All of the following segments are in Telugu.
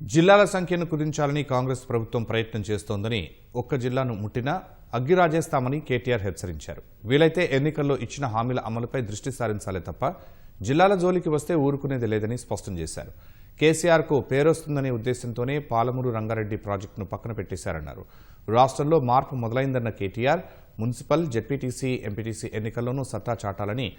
జిల్లాల సంఖ్యను కుదించాలని కాంగ్రెస్ ప్రభుత్వం ప్రయత్నం చేస్తోందని ఒక్క జిల్లాను ముట్టినా అగ్గిరాజేస్తామని కేటీఆర్ హెచ్చరించారు. వీలైతే ఎన్నికల్లో ఇచ్చిన హామీల అమలుపై దృష్టి సారించాలే తప్ప జిల్లాల జోలికి వస్తే ఊరుకునేది లేదని స్పష్టం చేశారు. కేసీఆర్కు పేరొస్తుందనే ఉద్దేశంతోనే పాలమూరు రంగారెడ్డి ప్రాజెక్టును పక్కన పెట్టేశారన్నారు. రాష్ట్రంలో మార్పు మొదలైందన్న కేటీఆర్ మున్సిపల్ జెడ్పీటీసీ ఎంపీటీసీ ఎన్నికల్లోనూ సత్తా చాటాలని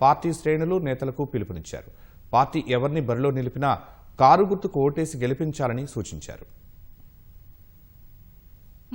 పార్టీ శ్రేణులు నేతలకు పిలుపునిచ్చారు. పార్టీ ఎవరిని బరిలో నిలిపినా కారు గుర్తుకు ఓటేసి గెలిపించాలని సూచించారు.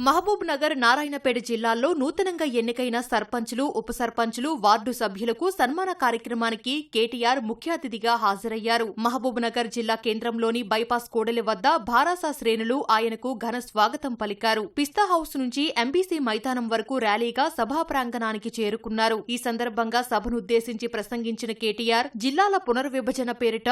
మహబూబ్ నగర్ నారాయణపేట జిల్లాల్లో నూతనంగా ఎన్నికైన సర్పంచులు ఉప సర్పంచ్లు వార్డు సభ్యులకు సన్మాన కార్యక్రమానికి కేటీఆర్ ముఖ్య అతిథిగా హాజరయ్యారు. మహబూబ్ నగర్ జిల్లా కేంద్రంలోని బైపాస్ కోడలి వద్ద భారాసా శ్రేణులు ఆయనకు ఘన స్వాగతం పలికారు. పిస్తా హౌస్ నుంచి ఎంబీసీ మైదానం వరకు ర్యాలీగా సభా ప్రాంగణానికి చేరుకున్నారు. ఈ సందర్భంగా సభనుద్దేశించి ప్రసంగించిన కేటీఆర్ జిల్లాల పునర్విభజన పేరిట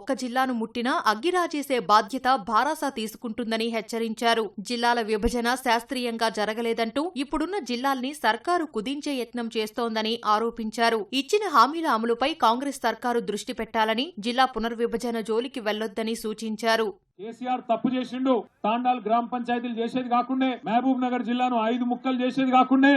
ఒక్క జిల్లాను ముట్టినా అగ్గిరాజేసే బాధ్యత భారాసా తీసుకుంటుందని హెచ్చరించారు. జిల్లాల విభజన శాస్త్ర శాస్త్రీయంగా జరగలేదంటూ ఇప్పుడున్న జిల్లాల్ని సర్కారు కుదించే యత్నం చేస్తోందని ఆరోపించారు. ఇచ్చిన హామీల అమలుపై కాంగ్రెస్ సర్కారు దృష్టి పెట్టాలని జిల్లా పునర్విభజన జోలికి వెళ్ళొద్దని సూచించారు. కేసీఆర్ తప్పు చేసిండు. తాండాల్ గ్రామ పంచాయతీలు చేసేది కాకుండా. మహబూబ్ నగర్ జిల్లాను ఐదు ముక్కలు చేసేది కాకుండా.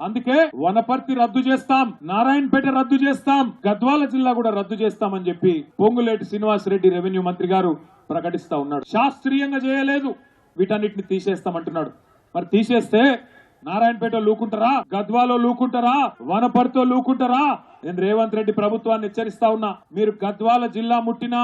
అందుకే వనపర్తి రద్దు చేస్తాం. నారాయణపేట రద్దు చేస్తాం. గద్వాల జిల్లా కూడా రద్దు చేస్తామని చెప్పి పొంగులేటి శ్రీనివాస్ రెడ్డి రెవెన్యూ మంత్రి గారు ప్రకటిస్తా ఉన్నాడు. శాస్త్రీయంగా చేయలేదు. వీటన్నిటిని తీసేస్తామంటున్నాడు. మరి తీసేస్తే నారాయణపేట లూకుంటారా? గద్వాలో లూకుంటారా? వనపర్తిలో లూకుంటారా? నేను రేవంత్ రెడ్డి ప్రభుత్వాన్ని హెచ్చరిస్తా ఉన్నా. మీరు గద్వాల జిల్లా ముట్టినా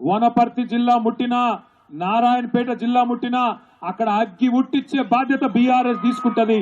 వనపర్తి జిల్లా ముట్టినా నారాయణపేట జిల్లా ముట్టినా అక్కడ అగ్గి ఉట్టిచ్చే బాధ్యత బీఆర్ఎస్ తీసుకుంటది.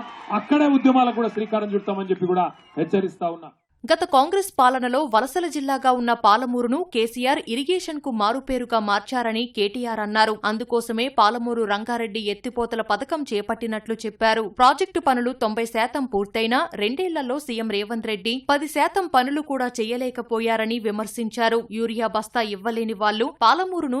అక్కడే ఉద్యమాలకు కూడా శ్రీకారం చుడతామని చెప్పి కూడా హెచ్చరిస్తా ఉన్నా. గత కాంగ్రెస్ పాలనలో వలసల జిల్లాగా ఉన్న పాలమూరును కేసీఆర్ ఇరిగేషన్కు మారుపేరుగా మార్చారని కేటీఆర్ అన్నారు. అందుకోసమే పాలమూరు రంగారెడ్డి ఎత్తిపోతల పథకం చేపట్టినట్లు చెప్పారు. ప్రాజెక్టు పనులు తొంభై శాతం పూర్తయినా రెండేళ్ళలో సీఎం రేవంత్ రెడ్డి పది శాతం పనులు కూడా చేయలేకపోయారని విమర్శించారు. యూరియా బస్తా ఇవ్వలేని వాళ్ళు పాలమూరును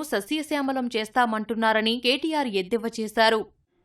సస్యశ్యామలం చేస్తామంటున్నారని కేటీఆర్ ఎద్దేవా చేశారు.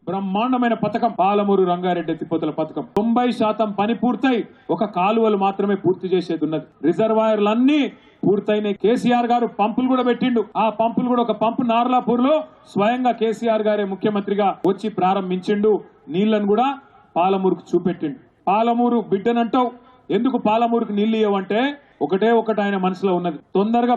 బ్రహ్మాండమైన పథకం. పాలమూరు రంగారెడ్డి ఎత్తిపోతల పథకం. తొంభై శాతం పని పూర్తయి ఒక కాలువలు మాత్రమే పూర్తి చేసేది ఉన్నది. రిజర్వాయర్లు అన్ని పూర్తయినాయి. కేసీఆర్ గారు పంపులు కూడా పెట్టిండు. ఆ పంపులు కూడా ఒక పంపు నార్లాపూర్లో స్వయంగా కేసీఆర్ గారే ముఖ్యమంత్రిగా వచ్చి ప్రారంభించిండు. నీళ్ళను కూడా పాలమూరుకు చూపెట్టిండు. పాలమూరు బిడ్డనంటావు? ఎందుకు పాలమూరుకు నీళ్ళు ఇవ్వమంటే ఒకటే ఒకటి ఆయన మనసులో ఉన్నది. తొందరగా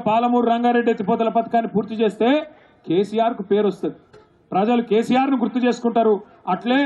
పాలమూరు రంగారెడ్డి ఎత్తిపోతల పథకాన్ని పూర్తి చేస్తే కేసీఆర్కు పేరు వస్తుంది ప్రజలు కేసీఆర్ను గుర్తు చేసుకుంటారు. అట్లే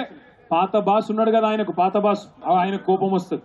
పాత బాస్ ఉన్నాడు కదా ఆయనకు పాత బాస్ ఆయనకు కోపం వస్తుంది.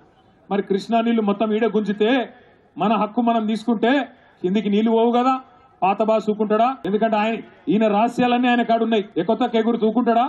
మరి కృష్ణా నీళ్ళు మొత్తం ఈడ గుంజితే మన హక్కు మనం తీసుకుంటే కిందికి నీళ్ళు పోవు కదా. పాత బాస్ ఊకుంటాడా? ఎందుకంటే ఆయన ఈయన రహస్యాలన్నీ ఆయన కాడున్నాయి. ఎకొత్త కేగురు తూకుంటాడా?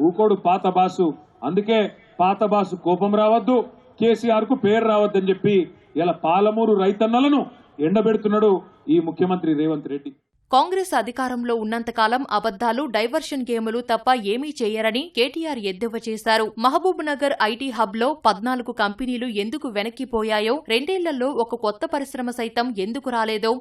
ఊకోడు పాత బాసు. అందుకే పాత బాసు కోపం రావద్దు కేసీఆర్కు పేరు రావద్దని చెప్పి ఇలా పాలమూరు రైతన్నలను ఎండబెడుతున్నాడు ఈ ముఖ్యమంత్రి రేవంత్ రెడ్డి. కాంగ్రెస్ అధికారంలో ఉన్నంతకాలం అబద్దాలు డైవర్షన్ గేములు తప్ప ఏమీ చేయరని కేటీఆర్ ఎద్దేవా చేశారు. మహబూబ్ నగర్ ఐటీ హబ్లో పద్నాలుగు కంపెనీలు ఎందుకు వెనక్కిపోయాయో రెండేళ్ళలో ఒక కొత్త పరిశ్రమ సైతం ఎందుకు రాలేదో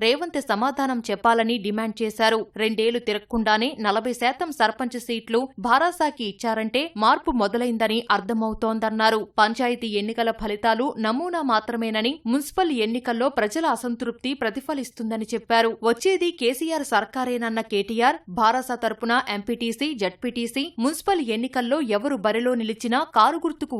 రేవంత్ సమాధానం చెప్పాలని డిమాండ్ చేశారు. రెండేళ్ళు తిరగకుండానే నలభై శాతం సర్పంచ్ సీట్లు భారాసాకి ఇచ్చారంటే మార్పు మొదలైందని అర్థమవుతోందన్నారు. పంచాయతీ ఎన్నికల ఫలితాలు నమూనా మాత్రమేనని మున్సిపల్ ఎన్నికల్లో ప్రజల అసంతృప్తి ప్రతిఫలిస్తుందని చెప్పారు. వచ్చేది కేసీఆర్ సర్కారేనన్న కేటీఆర్ భారస తరపున ఎంపీటీసీ జడ్పీటీసీ మున్సిపల్ ఎన్నికల్లో ఎవరు బరిలో నిలిచినా కారు గుర్తుకు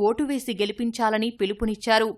ఓటు వేసి గెలిపించాలని పిలుపునిచ్చారు.